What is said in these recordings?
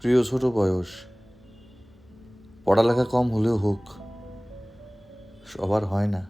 প্রিয় ছোট বয়স, পড়ালেখা কম হলেও হোক, সবার হয় না।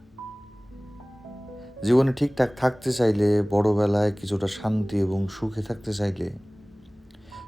জীবনে ঠিকঠাক থাকতে চাইলে, বড়বেলায় কিছুটা শান্তি এবং সুখে থাকতে চাইলে,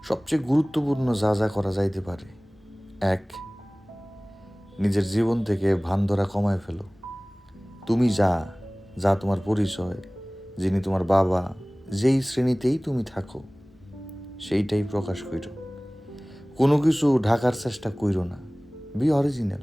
সবচেয়ে গুরুত্বপূর্ণ যা যা করা যাইতে পারে। এক, নিজের জীবন থেকে ভান ধরা কমায় ফেলো। তুমি যা যা তোমার পরিচয়, যিনি তোমার বাবা, যেই শ্রেণীতেই তুমি থাকো, সেইটাই প্রকাশ করো কোনো কিছু ঢাকার চেষ্টা কইরো না। বি অরিজিনাল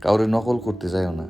কাউরে নকল করতে যায়ও না।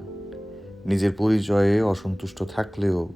নিজের পরিচয়ে অসন্তুষ্ট থাকলেও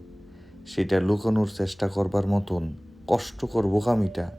সেটা লুকানোর চেষ্টা করবার মতন কষ্টকর বোকামিটা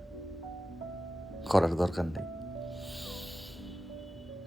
করার দরকার নেই।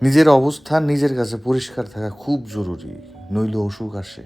নিজের অবস্থান নিজের কাছে পরিষ্কার থাকা খুব জরুরি, নইলে অসুখ আসে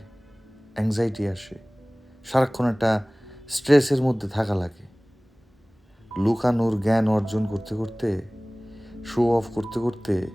অ্যাংজাইটি আসে। সারাক্ষণ একটা স্ট্রেসের মধ্যে থাকা লাগে। লুকানোর জ্ঞান অর্জন করতে করতে শো অফ করতে করতে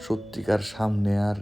সত্যিকার সামনে আর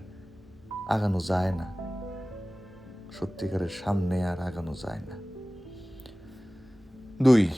আগানো যায় না। সত্যিকারের সামনে আর আগানো যায় না। দুই,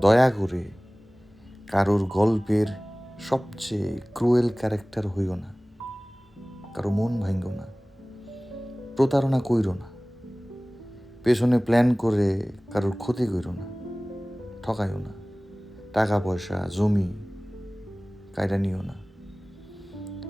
দয়া করে কারোর গল্পের সবচেয়ে ক্রুয়েল ক্যারেক্টার হইও না। কারও মন ভাঙ্গ না। প্রতারণা কইরো না। পেছনে প্ল্যান করে কারোর ক্ষতি কইরো না। ঠকাইও না। টাকা পয়সা জমি কায়দা নিও না।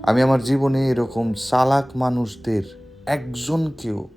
আমি আমার জীবনে এরকম চালাক মানুষদের একজনকেও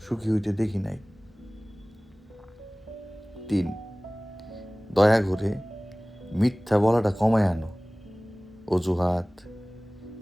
সুখী হইতে দেখি নাই। তিন, দয়া করে মিথ্যা বলাটা কমায় আনো। অজুহাত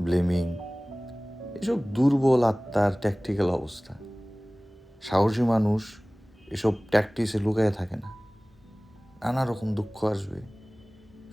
ব্লেমিং এসব দুর্বল আত্মার ট্যাকটিক্যাল অবস্থা। সাহসী মানুষ এসব ট্যাকটিসে লুকায় থাকে না। নানা রকম দুঃখ আসবে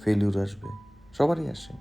ফেলিউর আসবে, সবারই আসে।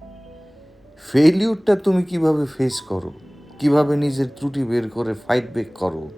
ফেলিউরটা তুমি কীভাবে ফেস করো, কীভাবে নিজের ত্রুটি বের করে ফাইট ব্যাক করো,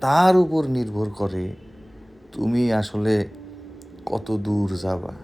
তার উপর নির্ভর করে তুমি আসলে কত দূর যাবা।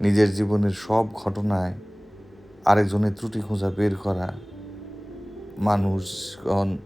নিজের জীবনের সব ঘটনায় আরেকজনের ত্রুটি খোঁজা বের করা, মানুষগণ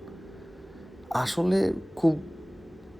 আসলে খুব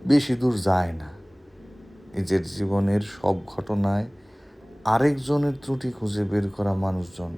বেশি দূর যায় না। নিজের জীবনের সব ঘটনায় আরেকজনের ত্রুটি খুঁজে বের করা মানুষজন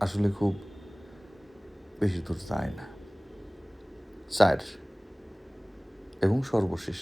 আসলে খুব বেশি দূর যায় না। চার এবং সর্বশেষ।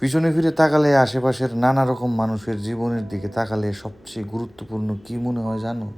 পিছনে ফিরে তাকালে আশেপাশের নানা রকম মানুষের জীবনের দিকে তাকালে সবচেয়ে গুরুত্বপূর্ণ কি মনে হয় জানো?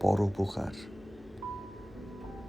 পরোপকার।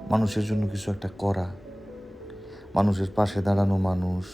মানুষের জন্য কিছু একটা করা। মানুষের পাশে দাঁড়ানো মানুষ,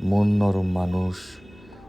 মন নরম মানুষ,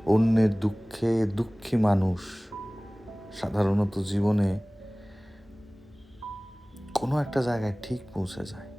অন্যের দুঃখে দুঃখী মানুষ। সাধারণত জীবনে কোনো একটা জায়গায় ঠিক পৌঁছে যায়।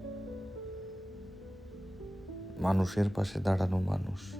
মানুষের পাশে দাঁড়ানো মানুষ,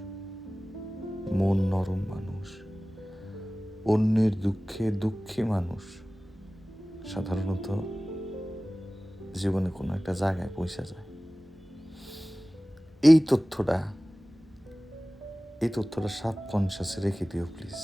মন নরম মানুষ, অন্যের দুঃখে দুঃখী মানুষ। সাধারণত জীবনে কোনো একটা জায়গায় পৌঁছে যায়। এই তথ্যটা এই তথ্যটা সাবকনশিয়াসে রেখে দিও প্লিজ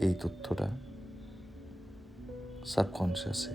এই তথ্যটা সাবকনশিয়াসে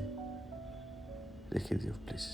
রেখে দিও প্লিজ